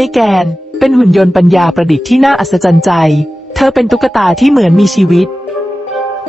เมแกน เป็นหุ่นยนต์ปัญญาประดิษฐ์ที่น่าอัศจรรย์ใจ เธอเป็นตุ๊กตาที่เหมือนมีชีวิต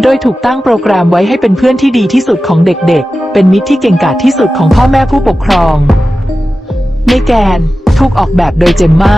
โดยถูกตั้งโปรแกรมไว้ให้เป็นเพื่อนที่ดีที่สุดของเด็กๆ เป็นมิตรที่เก่งกาจที่สุดของพ่อแม่ผู้ปกครองเมแกนถูกออกแบบโดยเจมมา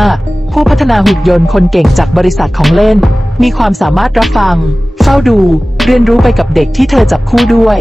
ผู้พัฒนาหุ่นยนต์คนเก่งจากบริษัทของเล่น มีความสามารถรับฟัง เฝ้าดู เรียนรู้ไปกับเด็กที่เธอจับคู่ด้วย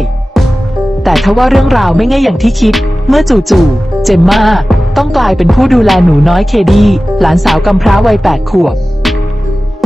แต่ทว่าเรื่องราวไม่ง่ายอย่างที่คิด เมื่อจู่ๆเจมมา ต้องกลายเป็นผู้ดูแลหนูน้อยเคดี้หลานสาวกำพร้าวัยแปดขวบ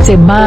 เจมมา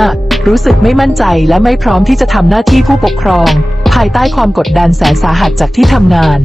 รู้สึกไม่มั่นใจและไม่พร้อมที่จะทำหน้าที่ผู้ปกครอง ภายใต้ความกดดันแสนสาหัสจากที่ทำงาน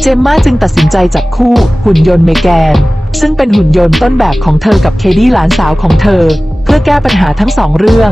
เจมมาจึงตัดสินใจจับคู่หุ่นยนต์เมแกน ซึ่งเป็นหุ่นยนต์ต้นแบบของเธอกับเคดี้หลานสาวของเธอ เพื่อแก้ปัญหาทั้งสองเรื่อง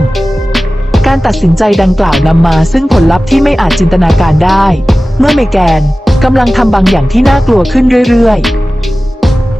การตัดสินใจดังกล่าวนำมาซึ่งผลลัพธ์ที่ไม่อาจจินตนาการได้ เมื่อเมแกนกำลังทำบางอย่างที่น่ากลัวขึ้นเรื่อยๆ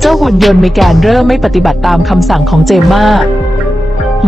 จ้าหุ่นยนต์เมแกนเริ่มไม่ปฏิบัติตามคำสั่งของเจมมา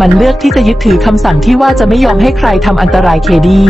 มันเลือกที่จะยึดถือคำสั่งที่ว่าจะไม่ยอมให้ใครทำอันตรายเคดี้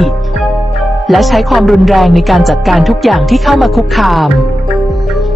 และใช้ความรุนแรงในการจัดการทุกอย่างที่เข้ามาคุกคาม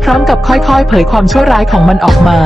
พร้อมกับค่อยๆ เผยความชั่วร้ายของมันออกมา